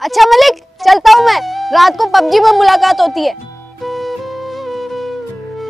अच्छा मलिक चलता हूँ मैं। रात को पबजी में मुलाकात होती है।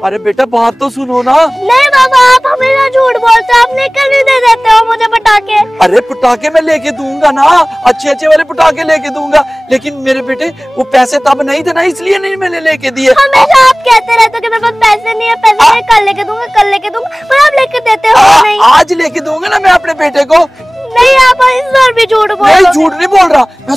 अरे बेटा बात तो सुनो ना। नहीं बाबा आप हमेशा झूठ बोलते हो आप निकल नहीं दे देते हो मुझे पटाखे? अरे पटाखे मैं लेके दूँगा ना। अच्छे अच्छे वाले पटाखे लेके दूँगा। लेकिन मेरे बेटे वो पैसे तब नहीं थे ना इसलिए नहीं मैंने लेके दिए। हमेशा आप कहते रहते हो कि मेरे पास पैसे नहीं है पैसे नहीं कल लेके दूँगा कल लेके दूँगा पर आप लेके देते हो आ, नहीं। आज लेके दूँगा ना मैं अपने बेटे को। नहीं आप इस बार भी झूठ बोल नहीं रहे। झूठ नहीं बोल रहा। मैं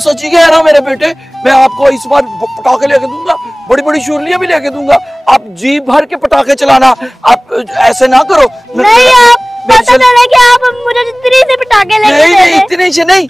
सच्ची कह रहा हूँ मेरे बेटे मैं आपको इस बार पटाखे लेके दूँगा बड़ी बड़ी शुरलियाँ भी लेके दूँगा। आप जी भर के पटाखे चलाना आप ऐसे ना करो। नहीं आप पता चला कि आप मुझे जितनी से पटाखे लेके नहीं नहीं इतने से नहीं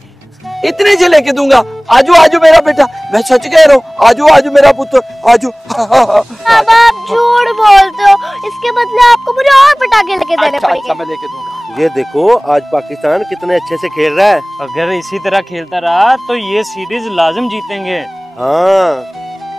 इतने से लेके दूँगा। आजू आजू मेरा बेटा मैं सच कह रहा हूँ आजू आजू मेरा पुत्र आजू। अब आप झूठ बोलते हो इसके बदले आपको मुझे और पटाखे लेके देने अच्छा अच्छा मैं लेके दूँगा। ये देखो आज पाकिस्तान कितने अच्छे से खेल रहा है। अगर इसी तरह खेलता रहा तो ये सीरीज़ लाजम जीतेंगे। हाँ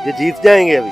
ये जीत जाएँगे अभी।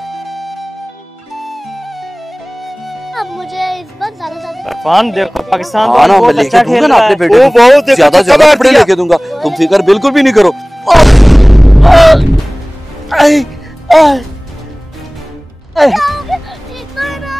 ज़्यादा देखो पाकिस्तान तो हाँ ना मैं लेके अच्छा दूँगा ना अपने बेटे को। बहुत ज़्यादा ज़्यादा कपड़े लेके दूँगा। तुम फ़िक्र बिल्कुल भी नहीं करो।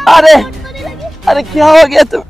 अरे? अरे क्या हो गया तुम?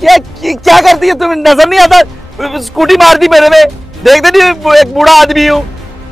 क्या क्या करती है तुम्हें? नज़र नहीं आता? स्कूटी मार दी मेरे में। देखते नहीं एक बूढ़ा आदमी हूँ।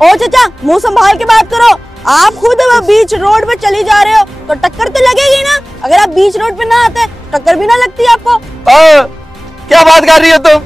ओ चाचा मुँह संभाल के बात करो। आप खुद बीच रोड पे चली जा रहे हो तो टक्कर तो लगेगी ना। अगर आप बीच रोड पे ना आते टक्कर भी ना लगती आपको। आ, क्या बात कर रही हो तुम?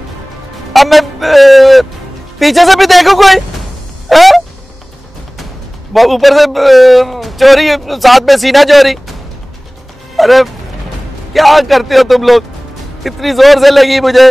अब मैं पीछे से भी देखो कोई? हाँ? ऊपर से चोरी साथ में सीना चोरी। अरे क्या करते हो तुम लोग? इतनी ज़ोर से लगी मुझे।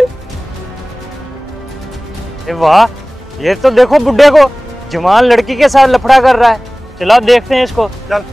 वाह ये तो देखो बुढ़े को जवान लड़की के साथ लफड़ा कर रहा है। चलो देखते हैं इसको। चल।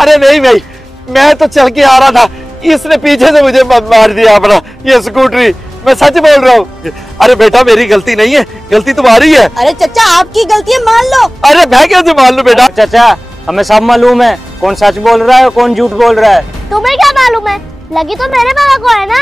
अरे नहीं भाई मैं तो चल के आ रहा था। इसने पीछे से मुझे मार दिया अपना ये स्कूटरी मैं सच बोल रहा हूँ। अरे बेटा मेरी गलती नहीं है। गलती तुम्हारी है। अरे चाचा आपकी गलती है मान लो। अरे मैं कैसे मान लू बेटा? चाचा हमें सब मालूम है। कौन सच बोल रहा है कौन झूठ बोल रहा है। तुम्हें क्या मालूम है? लगी तो मेरे बाबा को है ना?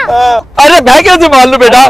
अरे मैं कैसे मान लू बेटा?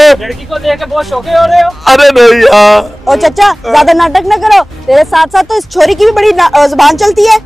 लड़की को देख के बहुत शौके हो रहे हो? अरे नहीं यार ओ चाचा ज़्यादा नाटक न करो। तेरे साथ साथ तो इस छोरी की भी बड़ी ज़ुबान चलती है।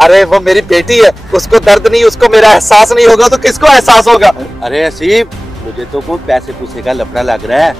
अरे वो मेरी बेटी है उसको दर्द नहीं उसको मेरा एहसास नहीं होगा तो किसको एहसास होगा? अरे असीब मुझे तो कोई पैसे पूसे का लफड़ा लग रहा है।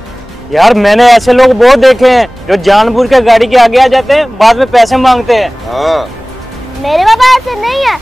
यार मैंने ऐसे लोग बहुत देखे हैं जो जानबूझ के गाड़ी के आगे आ जाते हैं बाद में पैसे मांगते हैं। हाँ। मेरे बाबा ऐसे नहीं है।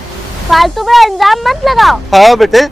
फालतू में इल्ज़ाम मत लगाओ। हाँ बेटे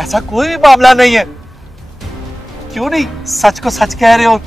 ऐसा कोई मामला नहीं है। क्यों नहीं सच को सच कह रहे हो?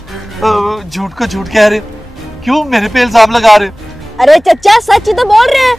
झूठ को झूठ कह रहे हो। क्यों मेरे पे इल्ज़ाम लगा रहे हो? अरे चाचा सच तो बोल रहे हैं।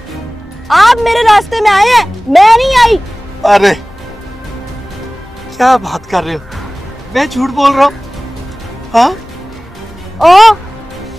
आप मेरे रास्ते में आए हैं मैं नहीं आई। अरे क्या बात कर रहे हो? मैं झूठ बोल रहा हूँ। हाँ? ओ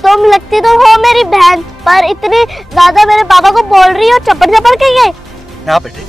तुम लगती तो हो मेरी बहन पर इतनी ज़्यादा मेरे पापा को बोल रही हो चपड़ चपड़ के ये ना बेटे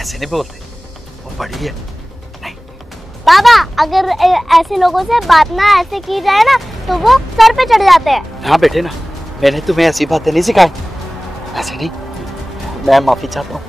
ऐसे नहीं बोलते। वो बड़ी है। अगर ऐसे लोगों से बात ना ऐसे की जाए ना तो वो सर पे चढ़ जाते हैं। हाँ बेटे ना मैंने तुम्हें ऐसी बातें नहीं सिखाई। ऐसे नहीं मैं माफ़ी चाहता हूँ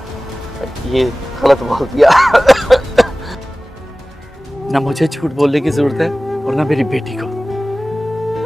ये गलत बोल दिया। ना मुझे झूठ बोलने की ज़रूरत है और ना मेरी बेटी को।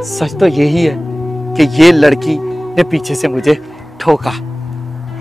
सच तो यही है कि ये लड़की ने पीछे से मुझे ठोका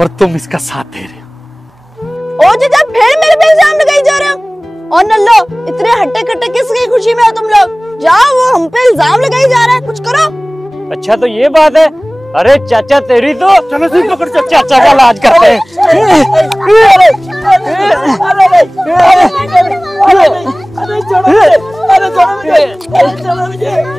और तुम इसका साथ दे रहे हो। ओ चाचा फिर मेरे पे इल्ज़ाम लगाई जा रहे हो और नल्लो इतने हट्टे कट्टे किसकी खुशी में हो तुम लोग जाओ वो हम पे इल्ज़ाम लगाई जा रहा है कुछ करो अच्छा तो ये बात है अरे चाचा तेरी तो चलो तुम पकड़ चाचा चाचा का इलाज करते हैं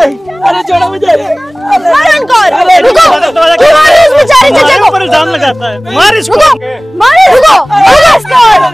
मारो इनको और। मारो इनको और। रुको क्यों मार रहे हो बेचारे चाचा को ऊपर इल्ज़ाम लगाता है मार इसको रुको मारो रुको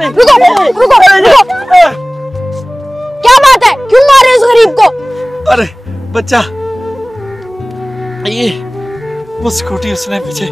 रुको रुको रुको रुको क्या बात है क्यों मार रहे हो उस गरीब को अरे, बच्चा, ये वो स्कूटी उसने पीछे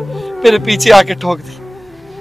मेरे पीछे आके ठोक दी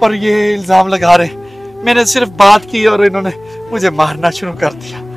और ये इल्ज़ाम लगा रहे मैंने सिर्फ़ बात की और इन्होंने मुझे मारना शुरू कर दिया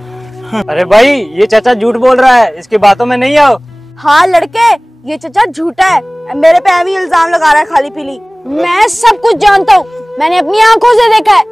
अरे भाई, ये चाचा झूठ बोल रहा है, इसकी बातों में नहीं आओ। हाँ लड़के, ये चाचा झूठा है। मेरे पे ऐवी इल्ज़ाम लगा रहा है खाली पीली। मैं सब कुछ जानता हूँ। मैंने अपनी आँखों से देखा है।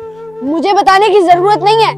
मुझे बताने की ज़रूरत नहीं है।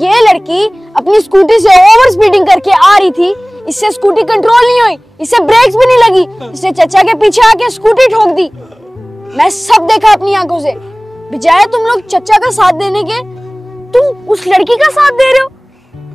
ये लड़की अपनी स्कूटी से ओवर स्पीडिंग करके आ रही थी। इससे स्कूटी कंट्रोल नहीं हुई, इससे ब्रेक्स भी नहीं लगी। इसने चचा के पीछे आके स्कूटी ठोक दी। मैं सब देखा अपनी आँखों से। बजाय तुम लोग चचा का साथ देने के, तुम उस लड़की का साथ दे रहे हो।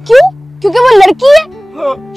क्यों? क्योंकि वो लड़की है।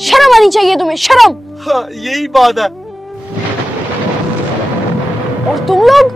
शर्म आनी चाहिए तुम्हें शर्म। हाँ, यही बात है। और तुम लोग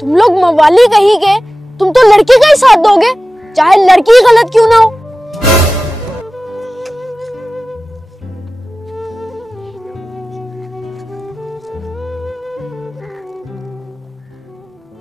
तुम लोग मवाली कहीं के तुम तो लड़की का ही साथ दोगे चाहे लड़की गलत क्यों ना हो।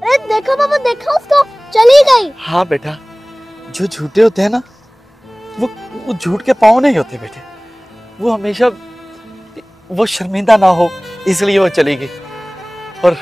अरे देखो पापा देखो उसको चली गई। हाँ बेटा जो झूठे होते हैं ना वो वो झूठ के पाँव नहीं होते बेटे। वो हमेशा, वो शर्मिंदा ना हो, इसलिए वो चली गई और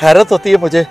हैरत होती है मुझे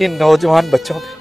इन नौजवान बच्चों पे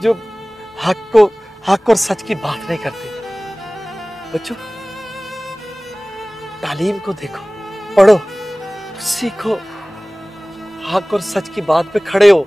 जो हक को, हक और सच की बात नहीं करते। बच्चों, तालीम को देखो, पढ़ो, सीखो, हक और सच की बात पे खड़े हो।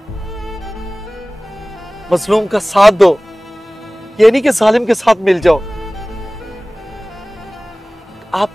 मजलूम का साथ दो। ये नहीं कि जालिम के साथ मिल जाओ। आप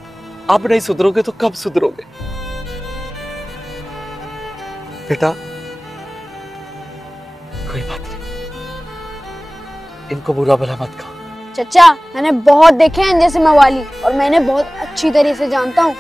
अब नहीं सुधरोगे तो कब सुधरोगे? बेटा कोई बात नहीं। इनको बुरा भला मत कहो। चचा मैंने बहुत देखे हैं जैसे मवाली और मैंने बहुत अच्छी तरह से जानता हूँ।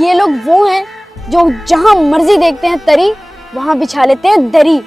ये लोग वो हैं जो जहाँ मर्ज़ी देखते हैं तरी वहाँ बिछा लेते हैं दरी।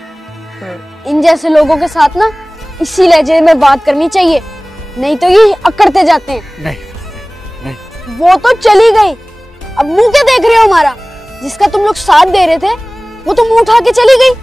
इन जैसे लोगों के साथ ना इसी लहजे में बात करनी चाहिए। नहीं तो ये अकड़ते जाते हैं। नहीं नहीं वो तो चली गई। अब मुँह क्या देख रहे हो हमारा? जिसका तुम लोग साथ दे रहे थे वो तो मुँह उठा के चली गई।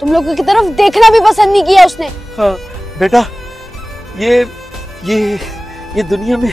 तुम लोगों की तरफ़ देखना भी पसंद नहीं किया उसने। हाँ बेटा ये ये ये दुनिया में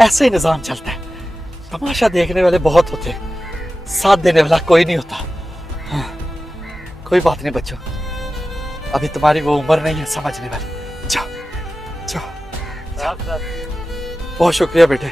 ऐसे ही निज़ाम चलता है। तमाशा देखने वाले बहुत होते हैं। साथ देने वाला कोई नहीं होता। कोई बात नहीं बच्चों। अभी तुम्हारी वो उम्र नहीं है समझने वाली। जाओ जाओ बहुत शुक्रिया बेटे।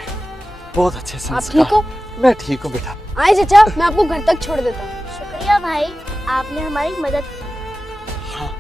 बहुत अच्छे संस्कार ठीक हो? मैं ठीक हूँ बेटा। आए चचा मैं आपको घर तक छोड़ देता हूँ। शुक्रिया भाई आपने हमारी मदद की। हाँ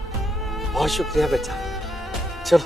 बहुत शुक्रिया बेटा। चलो।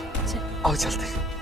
आओ चलते हैं।